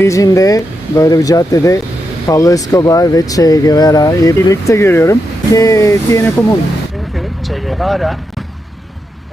Beijing'de böyle bir caddede Pablo Escobar ve Che Guevara'yı birlikte görüyorum. Que tiene común? Çünkü Che Guevara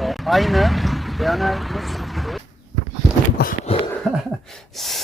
e, aynı Leonel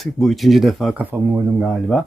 Bu üçüncü defa kafamı vurdum galiba.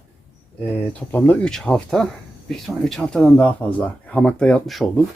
E, toplamda 3 hafta, büyük ihtimalle 3 haftadan daha fazla hamakta yatmış oldum.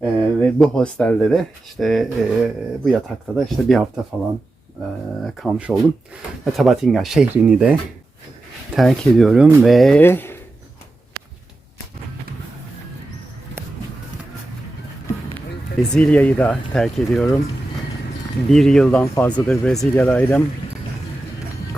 E, ve bu hostelde de işte e, bu yatakta da işte bir hafta falan e, kalmış oldum. Ve Tabatinga şehrini de terk ediyorum ve Brezilya'yı da terk ediyorum. Bir yıldan fazladır Brezilya'daydım.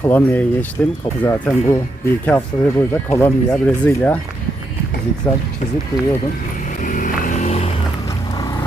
Kolombiya'ya geçtim. Zaten bu bir iki haftadır burada Kolombiya, Brezilya zikzak çizip duruyordum.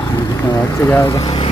Şimdi gitme geldi.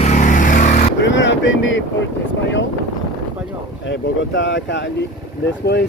Primero aprendí por español. Eh, Bogotá, Cali. Después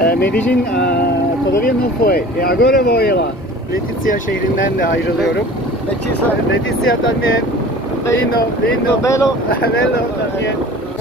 eh, Medellín ah, todavía no fue. Y ahora voy a la Leticia şehrinden de ayrılıyorum. Leticia también. Lindo, lindo. Belo. Belo también.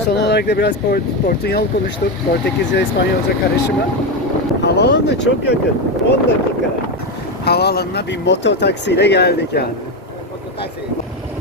Son olarak da biraz Port Portunyol konuştuk. Portekizce İspanyolca karışımı. Havaalanına çok yakın. 10 dakika. Havaalanına bir moto taksiyle geldik yani.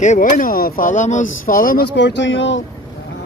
Qué bueno, falamos, falamos portuñol.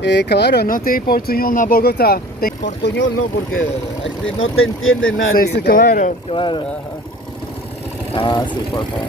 Eh, claro, no te portuñol na Bogotá. Te- Portuñol no, porque aquí no te entiende nadie. Sí, sí, claro, claro. Ah, sí, por favor.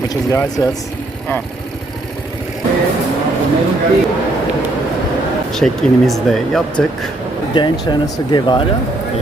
Muchas gracias. Check-in'imizi de yaptık. Genç Ernesto Guevara, e,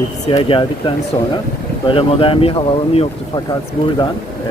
Leticia'ya geldikten sonra böyle modern bir havaalanı yoktu fakat buradan e,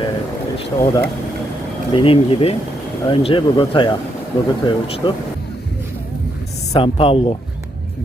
işte o da benim gibi önce Bogota'ya Bogota'ya uçtu. San Paulo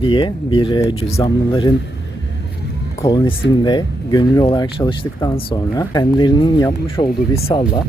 diye bir e, cüzdanlıların kolonisinde gönüllü olarak çalıştıktan sonra kendilerinin yapmış olduğu bir salla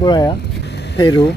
buraya Peru,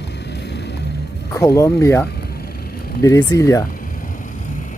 Kolombiya, Brezilya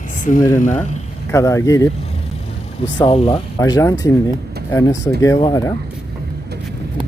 sınırına kadar gelip bu salla Arjantinli Ernesto Guevara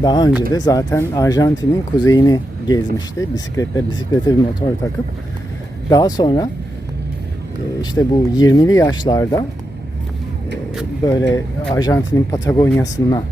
daha önce de zaten Arjantin'in kuzeyini gezmişti. Bisikletle bisiklete bir motor takıp. Daha sonra e, işte bu 20'li yaşlarda e, böyle Arjantin'in Patagonya'sına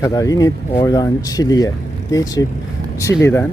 kadar inip oradan Şili'ye geçip Şili'den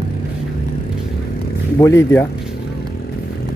Bolivya,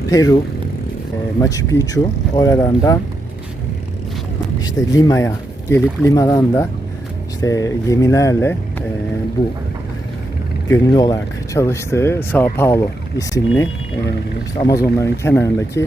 Peru, e, Machu Picchu, oradan da işte Lima'ya gelip Lima'dan da işte gemilerle bu gönüllü olarak çalıştığı Sao Paulo isimli e, işte Amazonların kenarındaki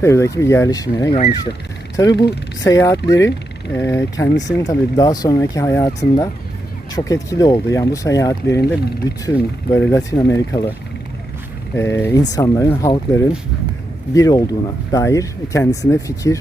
Peru'daki bir yerleşim yerine gelmişti. Tabi bu seyahatleri e, kendisinin tabi daha sonraki hayatında çok etkili oldu. Yani bu seyahatlerinde bütün böyle Latin Amerikalı e, insanların, halkların bir olduğuna dair kendisine fikir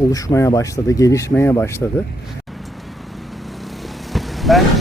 oluşmaya başladı, gelişmeye başladı.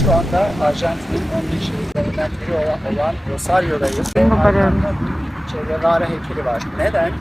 Şu anda Arjantin'in 11 şehirlerinden biri olan, olan Rosario'dayım. Arkamda bir Che Guevara heykeli var. Neden?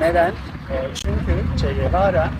Neden? E, çünkü Che Guevara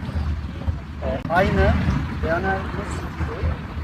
e, aynı Lionel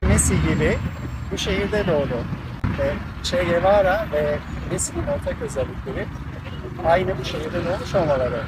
Messi gibi, bu şehirde doğdu. Ve Che Guevara ve Messi'nin ortak özellikleri aynı bu şehirde doğmuş olmaları.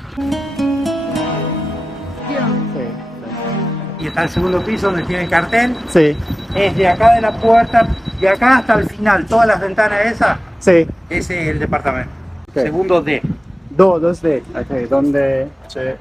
Y está el segundo piso donde tiene el cartel. Sí, Es de acá de la puerta, de acá hasta el final, todas las ventanas esas, sí. ese es el departamento. Ok. Segundo D. Do, dos de, okay, donde Che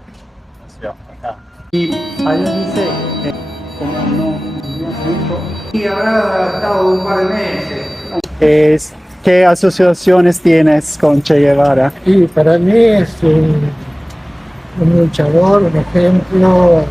nació, acá. Y ahí dice, eh, como no mucho, Y habrá estado un par de meses. es, ¿qué asociaciones tienes con Che Guevara? Y para mí es un, un luchador, un ejemplo,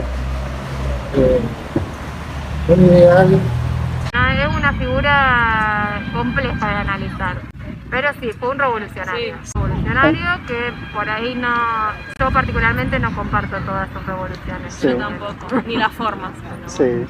un ideal. No, es una figura compleja de analizar. Pero sí, fue un revolucionario. Revolucionario que por ahí no. Yo particularmente no comparto todas sus revoluciones. Sí. Yo tampoco, ni las formas. Sí.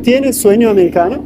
¿Tienes sueño americano?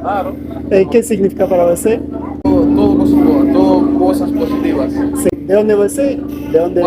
Claro, Eh, ¿Qué significa para usted? todo, todo positivo, todo cosas positivas. Sí. ¿De dónde usted? ¿De dónde?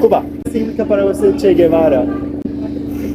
Cuba. ¿Qué significa para usted Che Guevara?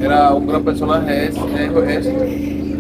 Era un gran personaje, es, es,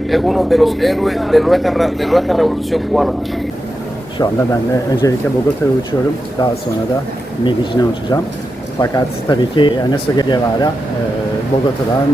es, uno de los héroes de nuestra, de nuestra revolución cubana. Şu anda ben de öncelikle Bogota'ya uçuyorum. Daha sonra da Medellin'e uçacağım. Fakat tabii ki Ernesto Guevara Bogota'dan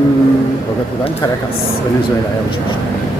Bogota'dan Caracas, Venezuela'ya uçmuş.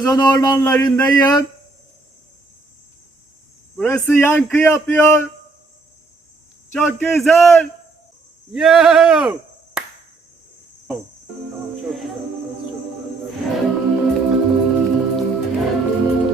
Amazon ormanlarındayım. Burası yankı yapıyor. Çok güzel. Yo!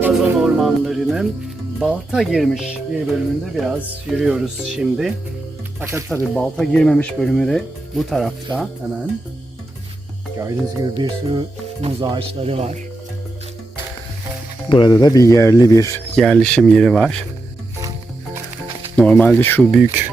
Tamam, ormanlarının balta girmiş bir bölümünde biraz yürüyoruz şimdi. Fakat tabii balta girmemiş bölümü de bu tarafta hemen. Gördüğünüz gibi bir sürü muz ağaçları var. Burada da bir yerli bir yerleşim yeri var. Normalde şu büyük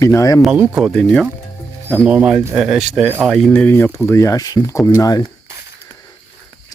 binaya Maluko deniyor. Yani normal e, işte ayinlerin yapıldığı yer, komünal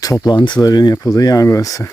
toplantıların yapıldığı yer burası.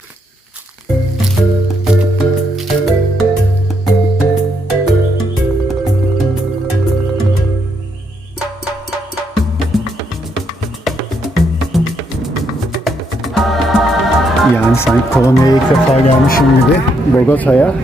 Yani sanki Kolombiya'ya ilk defa gelmişim gibi Bogota'ya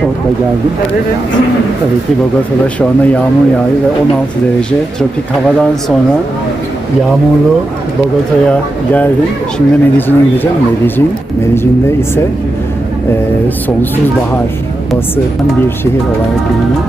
şortla geldim. Tabii ki Bogota'da şu anda yağmur yağıyor ve 16 derece tropik havadan sonra yağmurlu Bogota'ya geldim. Şimdi Medellin'e gideceğim. Medellin. Medellin'de ise e, sonsuz bahar havası bir şehir olarak biliniyor.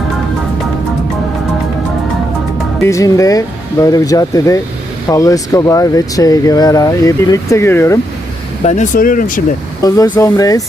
Medellin'de böyle bir caddede Pablo Escobar ve Che Guevara'yı birlikte görüyorum. Ben de soruyorum şimdi. Los dos hombres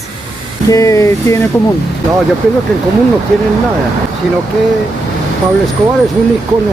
¿qué tiene común? No, yo pienso que en común no tienen nada, sino que Pablo Escobar es un icono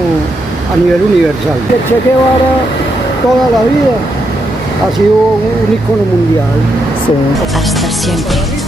a nivel universal. El Che Guevara toda la vida ha sido un icono mundial. Son Hasta siempre.